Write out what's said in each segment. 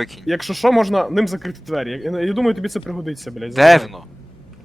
Викинь. Якщо що, можна ним закрити двері. Я, я думаю, тобі це пригодиться, блядь. Де воно?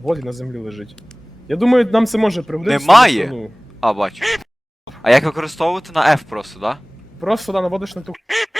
Вот на землі лежить. Я думаю, нам це може пригодитися. Немає. Ну, А, бачу. А як використовувати на F просто, да? просто да, наводиш на ту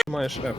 маєш F.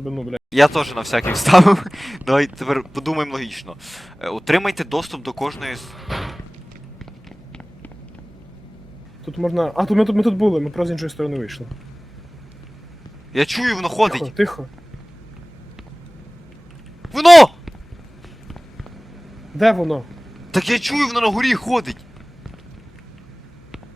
Ну, блядь. Я теж на всякий вставив. Давай тепер подумаємо логічно. Е, Утримайте доступ до кожної з. Тут можна. А, тут ми тут ми тут були, ми просто з іншої сторони вийшли. Я чую, воно Тихо, ходить. тихо. Воно! Де воно? Так я чую, воно на горі ходить.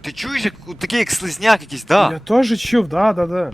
Ти чуєш, як такий як слизняк якийсь, да? Я теж чув, да, да, да.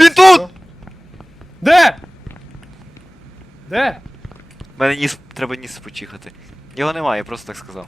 Він тут! що? Де? Де? Мене ніс. Треба ніс почихати. Його немає, я просто так сказав.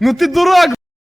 Ну ти дурак!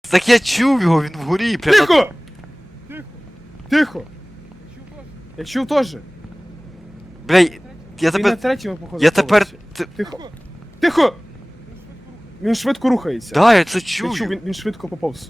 Так я чув його, він вгорі, прямо. Тихо! Тихо! Тихо! Я чув теж. Бля, я Він на тебе. третьому походу. Я тепер. сховався. Ти- Тихо! Тихо! Він швидко рухається. Да, я це Я чую. чув, він, він швидко поповз.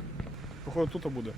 Походу тут буде.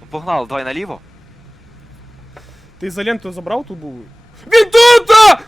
Ну, Погнали, давай наліво. Ти ізоленту забрав ту був? Він тут! а!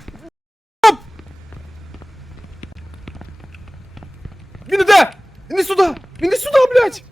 Він іде! Він не сюди! Він не сюди, блядь!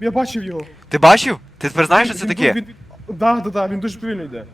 Я бачив його. Ти бачив? Ти тепер знаєш, що це Він ду- таке? Він, він- да, да, да, він дуже повільно йде.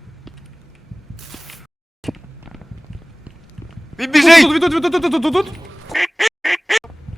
Він біжить! Тут, тут, тут, тут, тут, тут, тут, тут.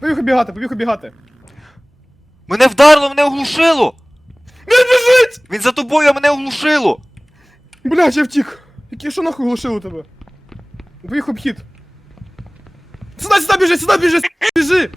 Побіг обігати, побіг обігати. Мене вдарило, мене оглушило! Він біжить! Він за тобою, а мене оглушило! Блядь, я втік. Які що нахуй глушило тебе? Побіг обхід. Сюди, сюди біжи, сюди біжи, с***, біжи!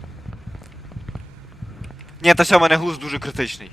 Ні, та все, в мене глузд дуже критичний.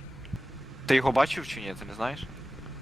Ти його бачив чи ні? Ти не знаєш?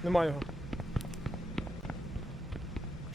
Нема його.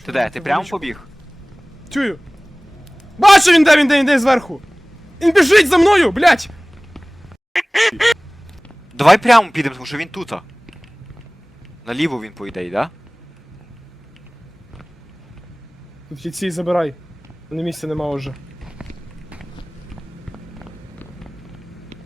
Ти де? Ти прямо побіг? Чую. Бачу він де, він де, він де зверху. Він біжить за мною, блядь! Давай прямо підемо, тому що він тут. Наліво він по ідеї, да? Тут ці забирай. На місця нема уже.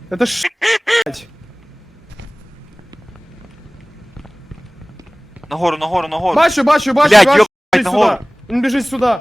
Это ж блядь. Нагору, нагору, нагору. Бачу, бачу, бачу, Блядь, бачу. Біжить нагору. сюди. Він біжить сюди.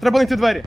Треба знайти двері.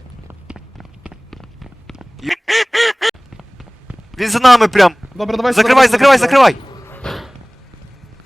Він за нами прям. Добре, давай Закривай, сюди, закривай, сюди. закривай!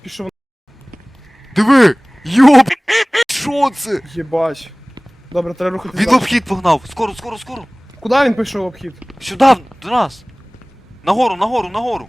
Пішов. Диви! Йоп! Що це? Єбать. Добре, треба рухати. Він в обхід погнав! Скоро, скоро, скоро! Куди він пішов в обхід? Сюди, до нас! Нагору, нагору, нагору!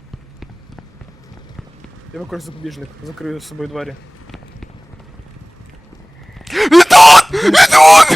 Я використаю запобіжник, закрию з собою двері. Він тут! Він тут!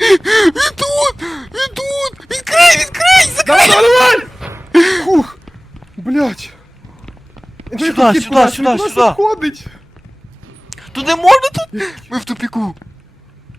Він тут! Він тут! Відкрий, відкрий! Закрий! Давай, давай! Блять! Сюда, сюда, сюда, сюда. Ходить. Туди можна тут? Ми в тупіку.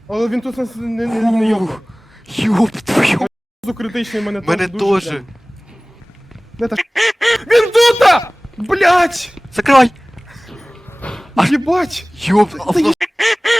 Але він тут нас не, не, не йобав. Йоп твою. Критичний мене Мене теж. Де та ш- Він тут! Блять! Закривай! А- Єбать! Йоп, а.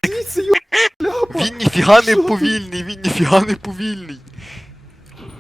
Дивіться, йо... Ляпа! Він ніфіга не Що ти? повільний, він ніфіга не повільний.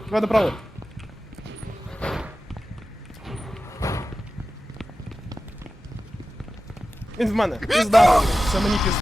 Давай направо. Він в мене. Пізда. Це мені пізда.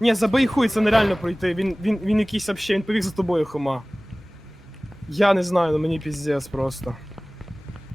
Ні, забий хуй, це нереально пройти. Він, він, він якийсь вообще, він побіг за тобою, хома. Я не знаю, ну мені піздець просто.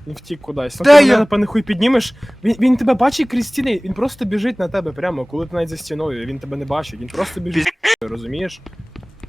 Він втік кудись. Ну, Де ти я? мене, напевне, хуй піднімеш. Він, він тебе бачить крізь стіни, він просто біжить на тебе прямо, коли ти навіть за стіною, він тебе не бачить, він просто біжить, розумієш?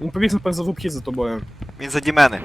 Він побіг, напевно, за вобхід за тобою. Він заді мене.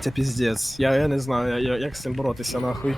Це піздець. Я, я не знаю, я, я, як з цим боротися, нахуй.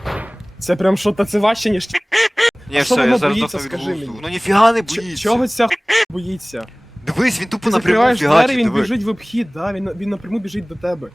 Це прям що, та це важче, ніж Ні, що все, воно я зараз боїться, дохну від скажи глузду. мені? Ну ніфіга не Ч- боїться. чого ця хуй боїться? Дивись, він тупо напряму закриваєш двері, фігачить, він диви. біжить в обхід, да, він, він напряму біжить до тебе.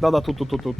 Да-да, тут, тут, тут, тут.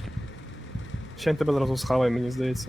Ще він тебе зразу схаває, мені здається.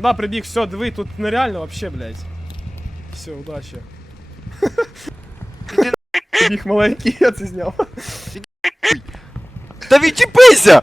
Да, прибіг, все, диви, тут нереально вообще, блядь. Все, удачі. Іди Прибіг маленький, я це зняв. Та відчепися!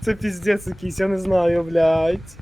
Це піздець якийсь, я не знаю, блядь.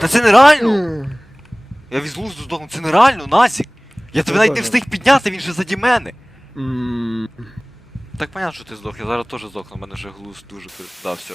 Та це нереально! Я від глузду здохну, це нереально, Насік! Я тебе навіть не встиг підняти, він же заді мене. Так понятно, що ти здох, я зараз теж здохну, в мене вже глузд дуже Да, все.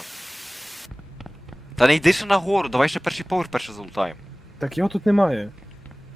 Та не йди ще нагору, давай ще перший поверх перше залутаємо. Так його тут немає.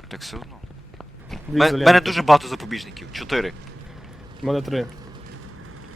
Так все одно. Дві У мене ізолянти. дуже багато запобіжників. Чотири. У мене три.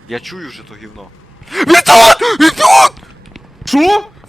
Я чую вже то гівно. Він тут! Він тут! Що?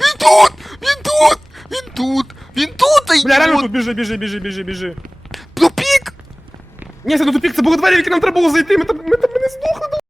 Він тут! Він тут! Він тут! Він тут! Та Бля, реально тут біжи, біжи, біжи, біжи, біжи. Тупік! Ні, це не тупік, це були двері, в які нам треба було зайти, ми там, ми там не здохли.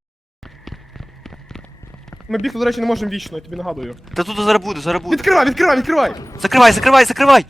Ми бігти, до речі, не можемо вічно, я тобі нагадую. Та тут зараз буде, зараз буде. Відкривай, відкривай, відкривай! Закривай, закривай, закривай!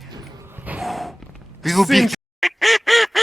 Він убіг.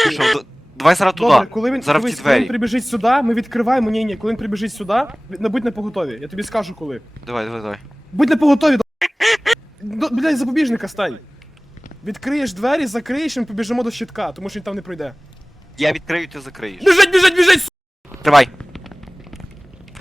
Пішов. Давай зараз Добре, коли він, Зараз в дивись, ті коли він двері. прибіжить сюди, ми відкриваємо, ні, ні, коли він прибіжить сюди, не будь на поготові, я тобі скажу коли. Давай, давай, давай. Будь на поготові, до... до... Блядь, запобіжника стань. Відкриєш двері, закриєш і ми побіжимо до щитка, тому що він там не пройде. Я відкрию, ти закриєш. Біжить, біжить, біжить! су- Тривай.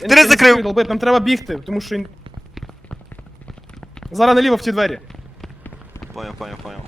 Я Ти не- не закрив! долбоєб, Нам треба бігти, тому що він... Зараз наліво в ті двері. Поняв, поняв, поняв.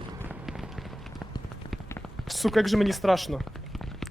Сука, як же мені страшно.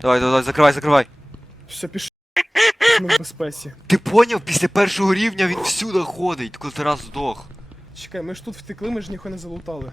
Давай, давай, давай, закривай, закривай. Все, пішли. Ми в безпеці. Ти поняв, після першого рівня він всюди ходить, коли ти раз здох. Чекай, ми ж тут втекли, ми ж ніхуя не залутали.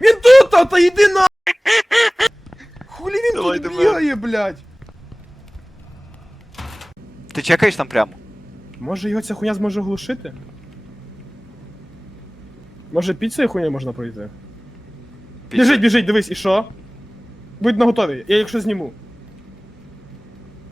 Він тут, та, та йди на! Хулі він Давай тут мене. бігає, блядь! Ти чекаєш там прямо? Може його ця хуйня зможе глушити? Може під цією хуйнею можна пройти? Під- Біжить, біжить, дивись, і що? Будь наготові, я якщо зніму.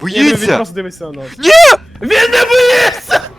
Ні, він Боїться! просто дивиться на нас. Ні! Він не боїться!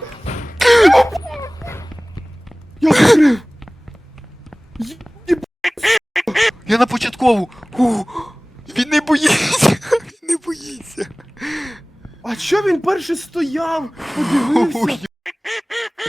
Я закрив! Я на початкову! Фу. Він не боїться! А чо він перший стояв? Подивився?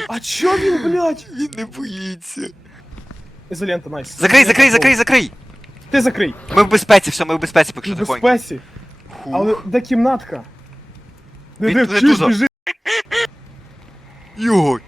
А чо він, блядь? Він не боїться! Ізолента, найс. Закрий, закрий, закрий, закрий! Ти закрий. Ми в безпеці, все, ми в безпеці, поки В що тихонько. безпеці. Фу. Але де кімнатка? Не Він де, туди чуєш, туди. біжи. Йой!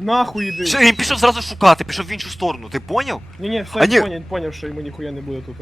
Нахуй іди. Що, Він пішов зразу шукати, пішов в іншу сторону, ти поняв? Ні, ні, все, А ні. я поняв, поняв, що йому ніхуя не буде тут.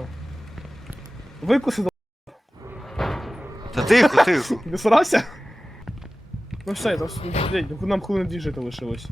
Викуси до... Та тихо, тихо. Не срався? Ну все, то, блядь, нам хвилин дві жити лишилось.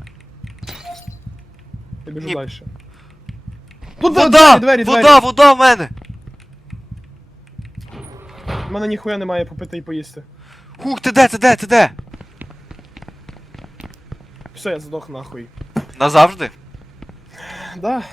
Я біжу Ні. далі. Тут Вода! двері, двері, вода, двері. вода в мене! У мене ніхуя немає попити і поїсти. Хух, ти де, ти де, ти де? Все, я здох нахуй. Назавжди? Да.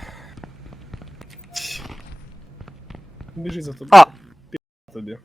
Біжи за тобою. А! Тобі.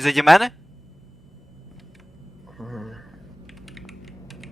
Він заді мене?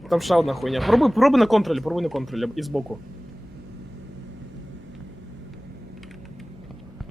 Там ще одна хуйня. Пробуй, пробуй на контролі, пробуй на контролі і збоку.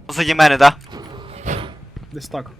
Заді мене, да? Десь так.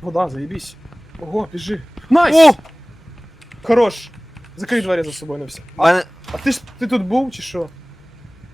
Вода, заебись. Ого, біжи. Найс! О! Хорош! Закрий двері за собою на все. У мене... А ти ж ти тут був чи що?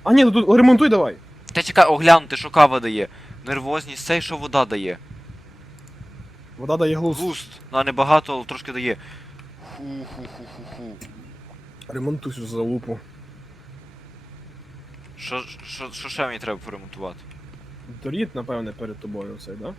А ні, ну тут ремонтуй давай. Та чекай, оглянути, що кава дає. Нервозність, це що вода дає. Вода дає глузд. Густ. Ну, не багато, але трошки дає. Ху-ху-ху-ху-ху. Ремонтуй цю залупу. Що, що, що ще мені треба поремонтувати? Доріт, напевне, перед тобою оцей, да?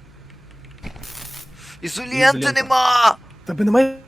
Ізолєнти Ізолента. нема! Тебе немає.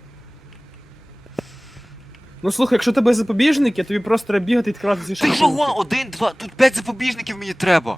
Ну слухай, якщо тебе запобіжники, тобі просто треба бігати і відкривати зі Ти шкатулки. Один, два, тут п'ять запобіжників мені треба.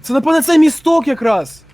Це напевно цей місток якраз.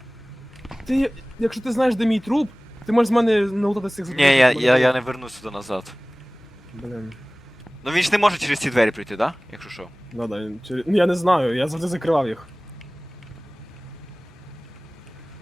Ти, якщо ти знаєш, де мій труп, ти можеш з мене наутати цих Ні, я, я, я не вернусь сюди назад. Блін. Ну він ж не може через ці двері прийти, да? Якщо що. Да, да, він через- ну я не знаю, я завжди закривав їх.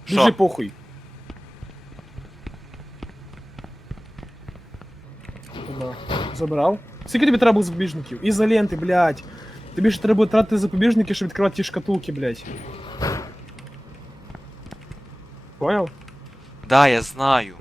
Біжи Що? похуй. Да. Забирав. Скільки тобі треба було запобіжників? Ізоленти, блядь. Тобі ж треба було тратити запобіжники, щоб відкривати ті шкатулки, блядь. Понял? Да, я знаю.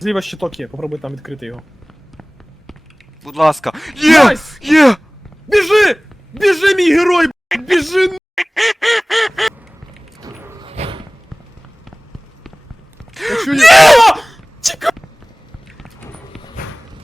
Зліва щиток є, попробуй там відкрити його. Будь ласка. Є! Найс! Є! Біжи! Біжи, мій герой! блядь, Біжи!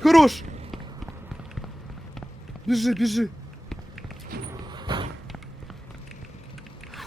Хорош! Біжи, біжи!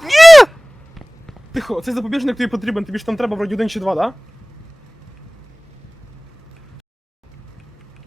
Ні! Тихо, цей запобіжник тобі потрібен, тобі ж там треба вроді один чи два, да?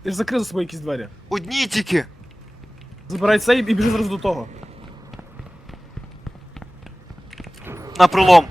Ти ж закрив за собою якісь двері. Одні тільки! Забирай цей і біжи зразу до того. На пролом.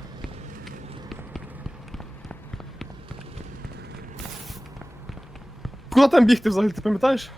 Куди там бігти взагалі, ти пам'ятаєш?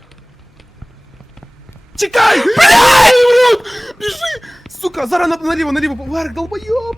Чекай! Блядь! Біжи! Сука, зараз на- наліво, наліво, поверх, долбойоб!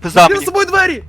Пизда Бери мені! собою двері!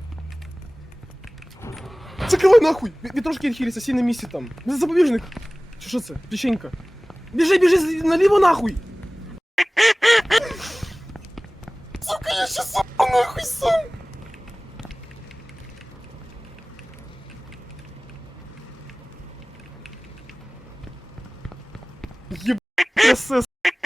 Закривай нахуй! Він він трошки відхилиться, сій на місці там. Це запобіжник. Чи що це? Печенька. Біжи, біжи з- наліво нахуй!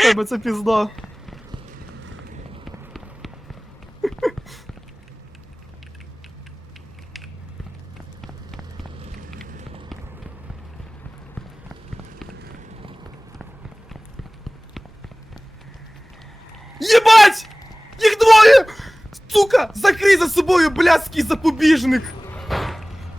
Тебе це пізда. Єбать! Їх двоє! Сука! Закрий за собою блядський запобіжник!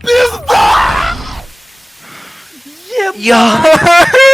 Пізда! Єбать!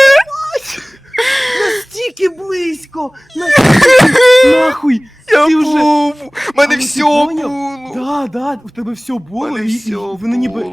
Настільки близько! Настільки нахуй! Я Ти вже- був! У мене все було! Да, да, у тебе все було, мене і, і все вони ніби.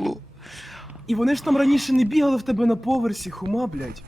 І вони ж там раніше не бігали в тебе на поверсі, хума, блядь.